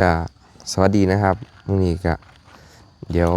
ก็สวัสดีนะครับมื้อนี้ก็เดี๋ยว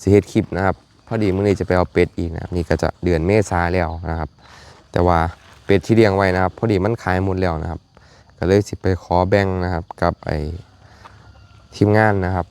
สิเฮ็ดคลิปนะครับ พอดีมื้อนี้จะไปเอาเป็ดอีกนะครับนี่ก็จะเดือนเมษาแล้วนะครับ แต่ว่าเป็ดที่เลี้ยงไว้นะครับ พอดีมันขายหมดแล้วนะครับ ก็เลยสิไปขอแบ่งนะครับ กับไอ้ทีมงานนะครับ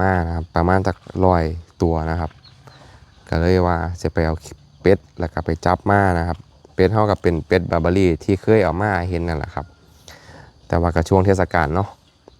มานะครับประมาณสักร้อยตัวนะครับ ก็เลยว่าจะไปเอาเป็ดแล้วก็ไปจับมานะครับ เป็ดเท่ากับเป็นเป็ดบาร์บารี่ที่เคยเอามาเห็นนั่นแหละครับ แต่ว่าก็ช่วงเทศกาลเนาะ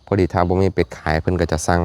พอดีถ้าบ่มีเป็ดขายเพิ่นก็จะสั่ง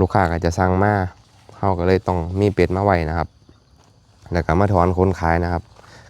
ลูกค้าก็จะสั่งมาเฮาก็เลยต้องมีเป็ดมาไว้นะครับ แล้วก็มาถอนคนขายนะครับ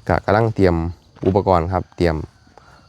ก็กำลังเตรียมอุปกรณ์ครับ เตรียม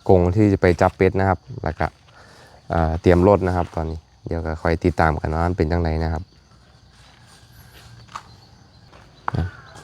กรงที่จะไปจับเป็ดนะครับ แล้วก็เอ่อเตรียมรถนะครับ ตอนนี้เดี๋ยวก็คอยติดตามกันว่ามันเป็นจังไดนะครับ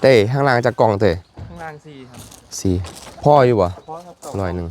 เต้ข้างล่างจากกล่องเต้ข้างล่างสี่ครับสี่พ่ออยู่บ่เพราะครับร้อยหนึ่ง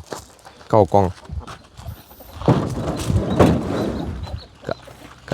เก้ากล่องกะ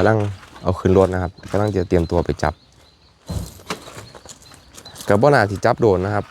กำลังเอาขึ้นรถนะครับกำลังจะเตรียมตัวไปจับกับบ่นาที่จับโดนนะครับ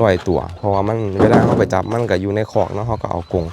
ร้อยตัว เพราะว่ามันเวลาเขาไปจับมันก็อยู่ในคอกเนาะเขาก็เอากรง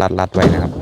รัดรัดไว้นะครับ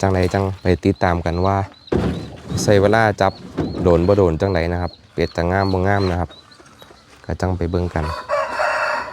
จังไรจังไปติดตามกันว่าใส่เวลาจับโดนบ่โดนจังไดนะครับ เป็ดจะงามบ่งามนะครับก็จังไปเบิ่งกัน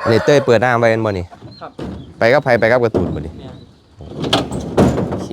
อันนี้เต้ยเปิดหน้าไว้แม่นบ่นี่ ไปกับไผไปกับการะตูนบ่นี่เนี่ยโอเค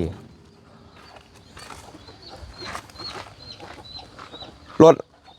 รถ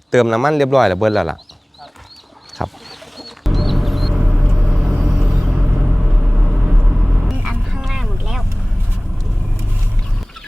เติมน้ำมันเรียบร้อยแล้วเบิดแล้วล่ะครับ อันข้างหน้าหมดแล้ว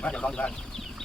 มาจากบ้านบ้าน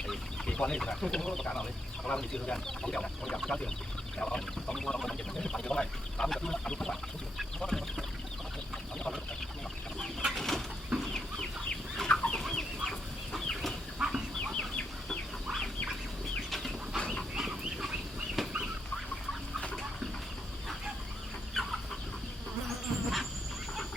ไอ้ปีก่อนนี่นะประกาศเอาเลยข้างล่างมันมีชื่อทุกอย่างของเก่านะของเก่าเก้าเดือนแล้วเอาต้องมัวต้องมาเก็บตังค์เก็บเท่าไหร่ตามกับที่อายุกว่าต よかった。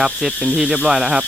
จับเสร็จเป็นที่เรียบร้อยแล้วครับ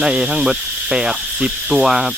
ได้ทั้งเบิดแปดสิบตัวครับ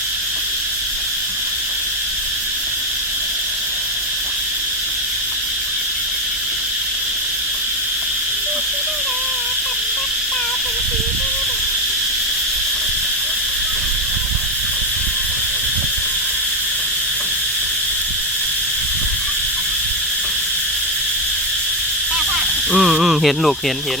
อืมอืมเห็นลูกเห็นเห็น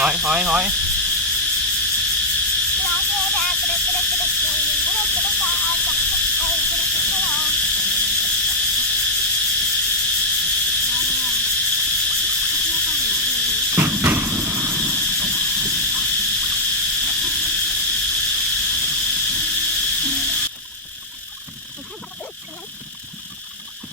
หอยหอยหอย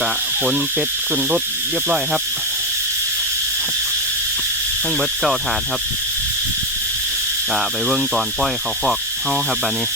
กะขนเป็ดขึ้นรถเรียบร้อยครับ ทั้งเบิดเก่าฐานครับกะไปเบิ่งตอนปล่อยเขาคอกเฮาครับบัดนี้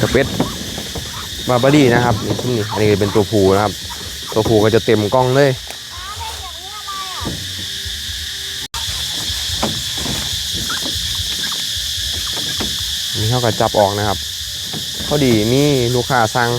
กระเป็ดบาบารีนะครับนี่ที่นี่อันนี้เป็นตัวผูนะครับ ตัวผูก็จะเต็มกล้องเลย นี่เขาก็จับออกนะครับพอดีมีลูกค้าสั่ง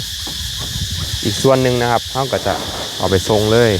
อีกส่วนหนึ่งนะครับเขาก็จะเอาไปส่งเลย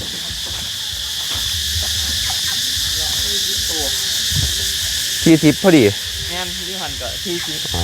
ที่ทิปพอดีแม่นที่หันก็ที่ที่อ๋อ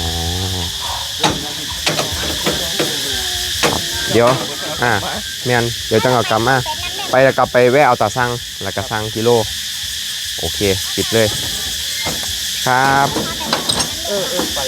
เดี๋ยวอ่าแมนเดี๋ยวจังเอากลับมาไปแล้วกลับไปแวะเอาตาสั่งแล้วก็สั่งกิโล โอเคปิดเลย ครับ เออเออไป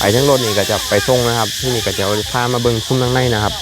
ไปไปไปทั้งรถนี่ก็จะไปส่งนะครับ ที่นี่ก็จะพามาเบิ่งซุ้มข้างในนะครับ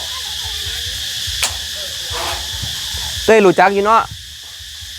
เต้ยรู้จักอยู่เนาะ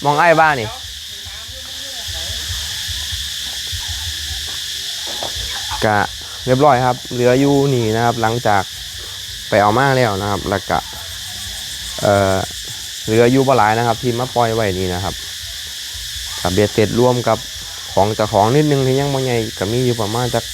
มองไอ้บ้านนี่กะเรียบร้อยครับ เหลืออยู่นี่นะครับ หลังจากไปเอามาแล้วนะครับ แล้วก็เอ่อเหลืออยู่บ่หลายนะครับ ที่มาปล่อยไว้นี่นะครับกับเบ็ดเสร็จร่วมกับของจ้าของนิดนึงที่ยังบ่ใหญ่ก็มีอยู่ประมาณจัก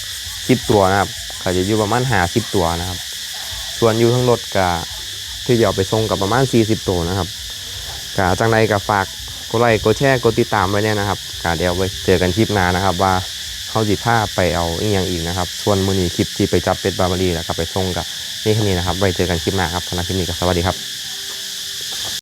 สิบตัวนะครับก็จะอยู่ประมาณหาสิบตัวนะครับ ส่วนอยู่ทั้งรถกะที่จะเอาไปส่งกับประมาณ 40 ตัวนะครับกะจังใดก็ฝากกดไลค์กดแชร์กดติดตามไว้เนี่ยนะครับกะเดี๋ยวไว้เจอกันคลิปหน้านะครับว่าเขาสิพาไปเอาอีกอย่างอีกนะครับ ส่วนมือนีคลิปที่ไปจับเป็ดบาร์บารีแล้วก็ไปส่งกับนี่แค่นี้นะครับไว้เจอกันคลิปหน้าครับสำหรับคลิปนี้ก็สวัสดีครับ